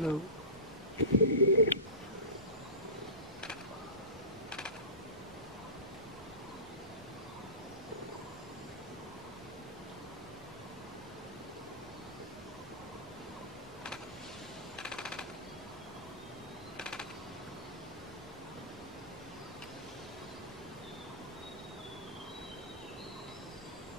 Hello.